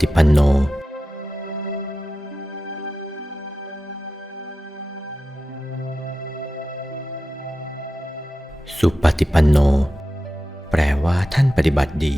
ฏิปันโน สุปฏิปันโน แปลว่าท่านปฏิบัติดี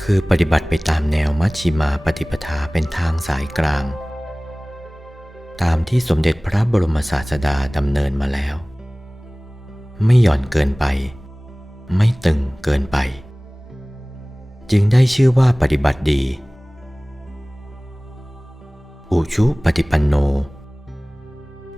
คือปฏิบัติไปตามแนวมัชชิมาปฏิปทาเป็นทางสายกลาง ตามที่สมเด็จพระบรมศาสดาดำเนินมาแล้ว ไม่หย่อนเกินไป ไม่ตึงเกินไป จึงได้ชื่อว่าปฏิบัติดี อุชุปฏิปันโน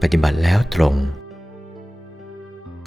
ปฏิบัติแล้วตรง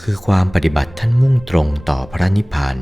คือความปฏิบัติท่านมุ่งตรงต่อพระนิพพาน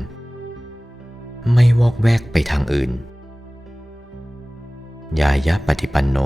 ไม่วอกแวกไปทางอื่น ยายะปฏิปันโน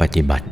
ปฏิบัติ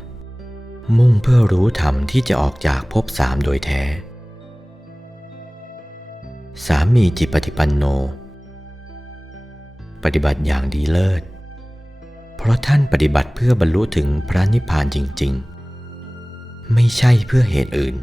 มุ่งเพื่อรู้ธรรมที่จะออกจากภพสามโดยแท้ สามีจิปฏิปันโน ปฏิบัติอย่างดีเลิศ เพราะท่านปฏิบัติเพื่อบรรลุถึงพระนิพพานจริง ๆ ไม่ใช่เพื่อเหตุอื่น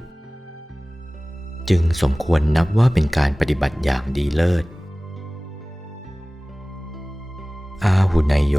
จึงสมควรนับว่าเป็นการปฏิบัติอย่างดีเลิศ อาหุนายโย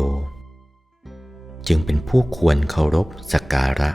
จึงเป็นผู้ควรเคารพสักการะ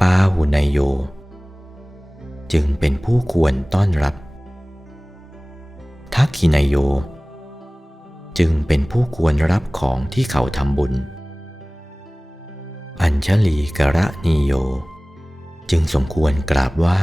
ปาหุนายโย จึงเป็นผู้ควรต้อนรับทักขินายโย จึงเป็นผู้ควรรับของที่เขาทำบุญ อัญชลีกระนิโย จึงสมควรกราบไหว้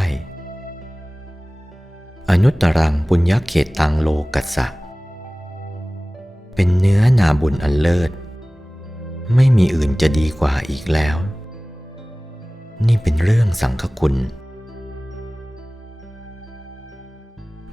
อนุตตรังปุญญเขตตังโลกัสสะเป็นเนื้อนาบุญอันเลิศ ไม่มีอื่นจะดีกว่าอีกแล้ว นี่เป็นเรื่องสังฆคุณ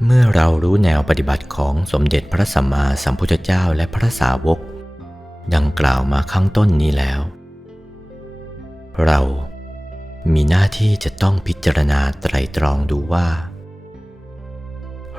เมื่อเรารู้แนวปฏิบัติของสมเด็จพระสัมมาสัมพุทธเจ้าและพระสาวก ดังกล่าวมาข้างต้นนี้แล้ว เรามีหน้าที่จะต้องพิจารณาไตรตรองดูว่า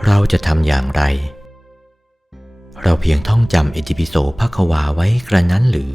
เราจะทำอย่างไร เราเพียงท่องจำเอติปิโสภควาไว้กระนั้นหรือ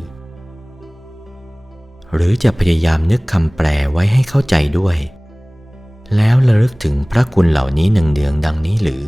หรือจะพยายามนึกคำแปลไว้ให้เข้าใจด้วย แล้วระลึกถึงพระคุณเหล่านี้หนึ่งเดืองดังนี้หรือ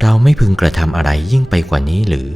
เราไม่พึงกระทำอะไรยิ่งไปกว่านี้หรือ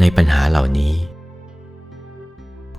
ในปัญหาเหล่านี้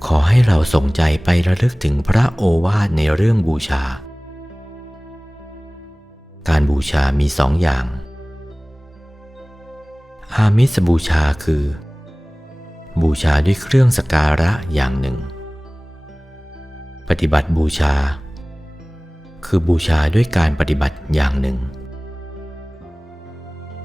ขอให้เราส่งใจไประลึกถึงพระโอวาทในเรื่องบูชา การบูชามีสองอย่าง อามิสบูชาคือ บูชาด้วยเครื่องสการะอย่างหนึ่ง ฏิบัติบูชา คือบูชาด้วยการปฏิบัติอย่างหนึ่ง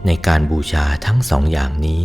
ในการบูชาทั้งสองอย่างนี้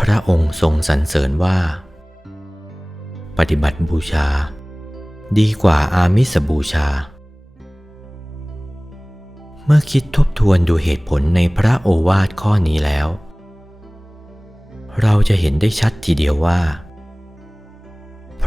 พระองค์ทรงสรรเสริญว่า ปฏิบัติบูชา ดีกว่าอามิสบูชา เมื่อคิดทบทวนดูเหตุผลในพระโอวาทข้อนี้แล้ว เราจะเห็นได้ชัดทีเดียวว่า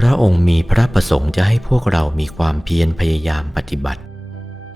ระองค์มีพระประสงค์จะให้พวกเรามีความเพียรพยายามปฏิบัติ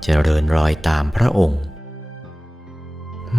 เจริญรอยตามพระองค์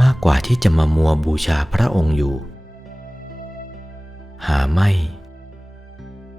มากกว่าที่จะมามัวบูชาพระองค์อยู่ หาไม่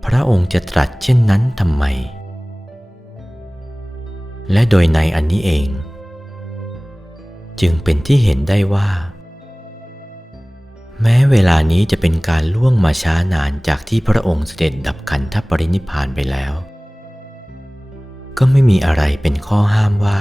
พระองค์จะตรัสเช่นนั้นทำไม และโดยในอันนี้เอง จึงเป็นที่เห็นได้ว่า แม้เวลานี้จะเป็นการล่วงมาช้านานจากที่พระองค์เสด็จดับขันธปรินิพานไปแล้ว ก็ไม่มีอะไรเป็นข้อห้ามว่า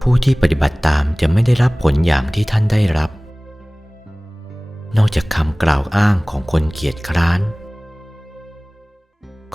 ผู้ที่ปฏิบัติตามจะไม่ได้รับผลอย่างที่ท่านได้รับ นอกจากคำกล่าวอ้างของคนเกียจคร้าน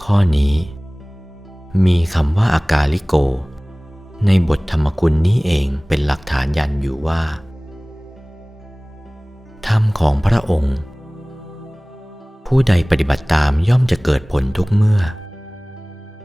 ข้อนี้ มีคำว่าอากาลิโก ในบทธรรมคุณนี้เองเป็นหลักฐานยันอยู่ว่า รรมของพระองค์ ผู้ใดปฏิบัติตามย่อมจะเกิดผลทุกเมื่อ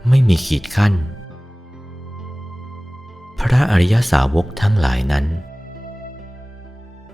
ไม่มีขีดขั้น พระอริยสาวกทั้งหลายนั้น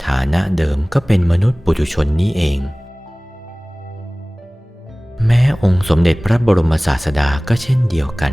ฐานะเดิมก็เป็นมนุษย์ปุถุชนนี้เอง แม้องค์สมเด็จพระบรมศาสดาก็เช่นเดียวกัน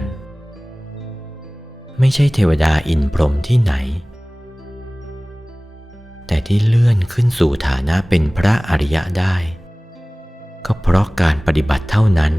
ไม่ใช่เทวดาอินพรหมที่ไหน แต่ที่เลื่อนขึ้นสู่ฐานะเป็นพระอริยะได้ ก็เพราะการปฏิบัติเท่านั้น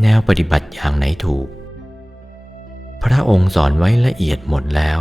แนวปฏิบัติอย่างไหนถูก พระองค์สอนไว้ละเอียดหมดแล้ว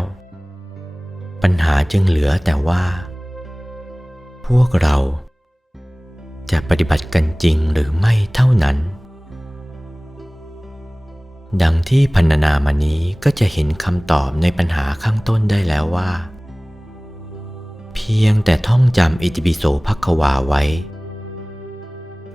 ปัญหาจึงเหลือแต่ว่า พวกเราจะปฏิบัติกันจริงหรือไม่เท่านั้น ดังที่พันนามานี้ก็จะเห็นคำตอบในปัญหาข้างต้นได้แล้วว่า พียงแต่ท่องจำอิติปิโสภักวาไว้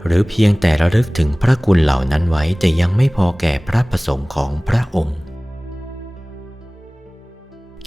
หรือเพียงแต่ระลึกถึงพระคุณเหล่านั้นไว้แต่ยังไม่พอแก่พระประสงค์ของพระองค์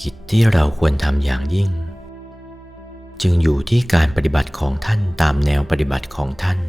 กิจที่เราควรทำอย่างยิ่ง จึงอยู่ที่การปฏิบัติของท่านตามแนวปฏิบัติของท่าน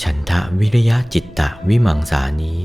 ฉันทะวิริยะจิตตะวิมังสานี้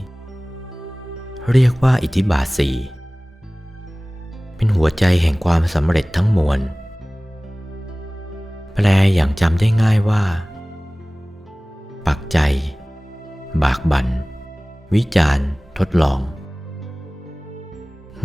เรียกว่าอิทธิบาทสี เป็นหัวใจแห่งความสำเร็จทั้งมวล แปลอย่างจำได้ง่ายว่า ปักใจ บากบัน วิจารณ์ทดลอง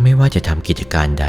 ไม่ว่าจะทำกิจการใด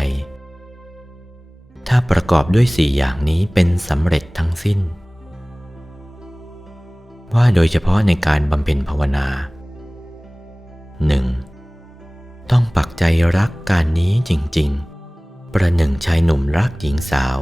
ถ้าประกอบด้วยสี่อย่างนี้เป็นสำเร็จทั้งสิ้น ว่าโดยเฉพาะในการบำเพ็ญภาวนา 1. ต้องปักใจรักการนี้จริง ๆ ประหนึ่งชายหนุ่มรักหญิงสาว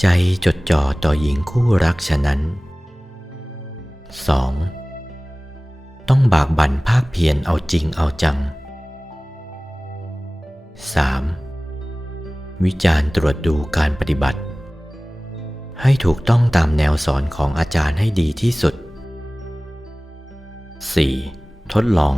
ใจจดจ่อต่อหญิงคู่รักฉะนั้น 2. ต้องบากบั่นภาคเพียรเอาจริงเอาจัง 3. วิจารณ์ตรวจดูการปฏิบัติ ให้ถูกต้องตามแนวสอนของอาจารย์ให้ดีที่สุด 4. ทดลอง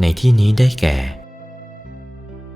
ในที่นี้ได้แก่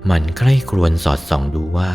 มันใคร่ครวญสอดส่องดูว่า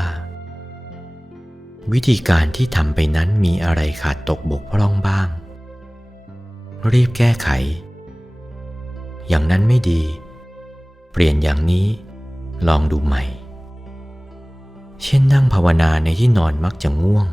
วิธีการที่ทำไปนั้นมีอะไรขาดตกบกพร่องบ้าง รีบแก้ไข อย่างนั้นไม่ดี เปลี่ยนอย่างนี้ลองดูใหม่ เช่นนั่งภาวนาในที่นอนมักจะง่วง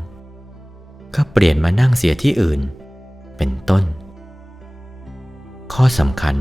ก็เปลี่ยนมานั่งเสียที่อื่น เป็นต้น ข้อสำคัญ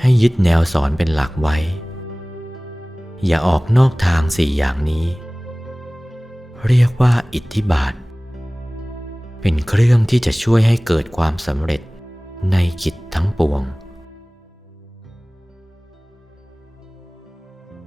ให้ยึดแนวสอนเป็นหลักไว้ อย่าออกนอกทางสี่อย่างนี้ เรียกว่าอิทธิบาท เป็นเครื่องที่จะช่วยให้เกิดความสำเร็จในกิจทั้งปวง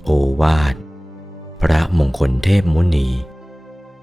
โอวาท พระมงคลเทพมุนี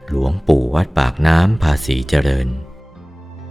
หลวงปู่วัดปากน้ำภาษีเจริญ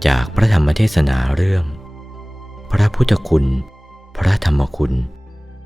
จากพระธรรมเทศนาเรื่อง พระพุทธคุณ พระธรรมคุณ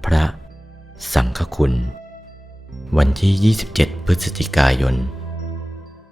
พระสังฆคุณ วันที่ 27 พฤศจิกายน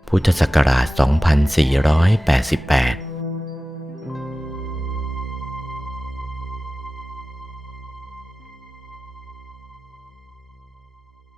พุทธศักราช 2488